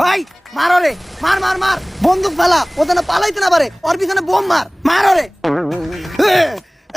ভাই মারো রে মার মার মার। বন্দুক ফালা ও যেন পালাইতে না পারে ওর পিছনে বোম মার মারো রে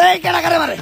এই কেডা করে মারে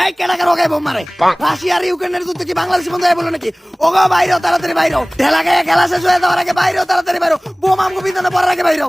এই কেডা করে ওকে বোম মারে। রাশিয়া আর ইউক্রেনের যুদ্ধ কি বাংলাদেশের বন্ধু বলো নাকি? ওগো বাইরেও তাড়াতাড়ি বাইরেও। ঠেলা গায়ে খেলা শেষ হয়ে যাওয়ার আগে বাইরেও তাড়াতাড়ি বাইরেও। বোম আমগো পিছনে পড়ার আগে বাইরেও।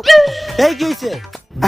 এই কি হইছে?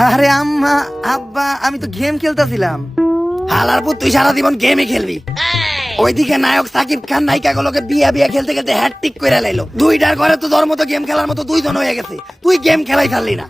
আরে আম্মা আব্বা আমি তো গেম খেলতেছিলাম। হালার পুত তুই সারা জীবন গেমই খেলবি। ওইদিকে নায়ক সাকিব খান নায়িকা গুলোকে বিয়া বিয়া খেলতে খেলতে হ্যাট্রিক করে লাইলো। দুইটার ঘরে তো তোর মতো গেম খেলার মতো দুইজন হয়ে গেছে। তুই গেম খেলাই ফেললি না।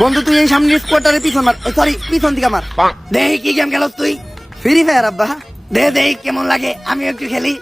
বন্ধু তুই এই সামনের স্কোয়াডটারে পিছন মার। সরি পিছন দিকে মার। দেখি কি গেম খেলস তুই। ফ্রি ফায়ার আব্বা। দে দেখ কেমন লাগে? আমি একটু খেলি।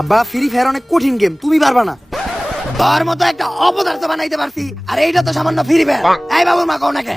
আব্বা ফ্রি ফায়ার অনেক কঠিন গেম তুমি পারবা না। তোর মতো একটা অপদার্থ বানাইতে পারছি। আর এইটা তো সামান্য ফ্রি ফায়ার এই বাবুর মা কও নাকি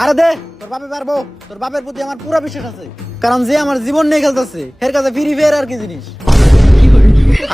আরে দে তোর বাপে পারব। তোর বাপের প্রতি আমার পুরো বিশ্বাস আছে। কারণ যে আমার জীবন নিয়ে খেলতেছে এর কাছে ফ্রি ফায়ার আর কি জিনিস?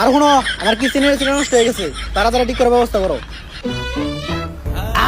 আর শুনো আমার কি সিনিয়র ছিল নষ্ট হয়ে গেছে তাড়াতাড়ি ঠিক করার ব্যবস্থা করো।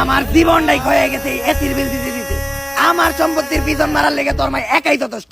আমার জীবনটাই ক্ষয়ে গেছে এসির বিল দিতে দিতে। আমার সম্পত্তির পিছন মারার লেগে তোর মাই একাই যথেষ্ট।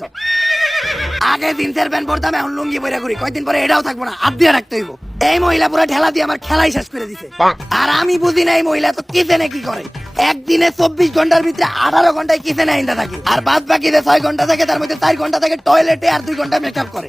আগে জিন্সের প্যান্ট পরতাম এখন লুঙ্গি পরে করি কয়দিন পরে এটাও থাকব না হাত দিয়ে রাখতে হইব। এই মহিলা পুরো ঠেলা দিয়ে আমার খেলাই শেষ করে দিছে। আর আমি বুঝি না এই মহিলা তো কিচেনে কি করে। একদিনে চব্বিশ ঘণ্টার ভিতরে আঠারো ঘন্টায় কিচেনে আইন্দা থাকে। আর বাদ বাকি যে ছয় ঘণ্টা থাকে তার মধ্যে চার ঘণ্টা থাকে টয়লেটে আর দুই ঘণ্টা মেকআপ করে।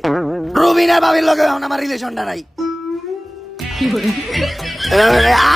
রুবিনার বাবির লগে এখন আমার রিলেশনটা নাই।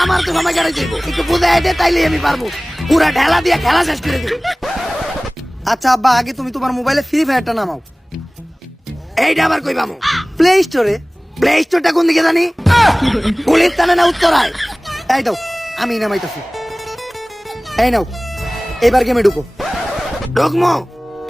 আমার তো সময় কাটাই যাইব। একটু বুঝাই দে তাইলে আমি পারব। পুরা ঢেলা দিয়ে খেলা শেষ করে দেবো। আচ্ছা আব্বা আগে তুমি তোমার মোবাইলে ফ্রি ফায়ারটা নামাও। এইটা আবার কই পামু? প্লে স্টোরে প্লে স্টোরটা কোন দিকে জানি? পুলিশ থানা না উত্তরায়? এই দাও আমি নামাইতাছি। এই নাও এবার গেমে ঢুকো। ঢুকমো?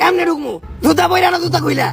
কেমনে ঢুকমু? জুতা বইরা না জুতা কইলা?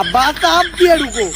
আব্বা চাপ দিয়ে ঢুকো।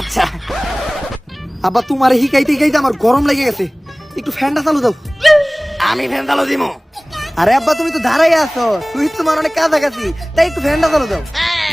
আচ্ছা। আব্বা তোমার হিকাইতে হিকাইতে আমার গরম লেগে গেছে। একটু ফ্যানটা চালু দাও। আমি ফ্যান চালু দিমো। আরে আব্বা তুমি তো দাঁড়াই আছো। সুইচ তোমার অনেক কাছাকাছি। তাই একটু ফ্যানটা চালু দাও।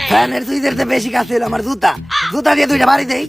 ফ্যানের সুইচের বেশি কাছে আমার জুতা। জুতা দিয়ে দুইটা বাড়ি দেই।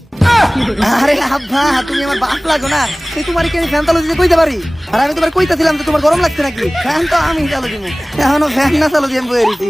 আরে আব্বা, তুমি আমার বাপ লাগো না। তোমার কি আমি ফ্যান চালু দিতে কইতে পারি? আর আমি তোমার কইতাছিলাম যে তোমার গরম লাগছে নাকি? ফ্যান তো আমি চালু দিব এখনও ফ্যান না চালু দিয়ে বয়ে রইছি।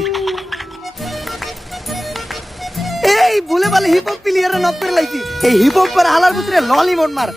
এই, ভুলে বলে হিপ হপ প্লেয়ারে নক করে লাইছি। এই হিপ হপ করে হালার পুত্রে ললি মোট মার।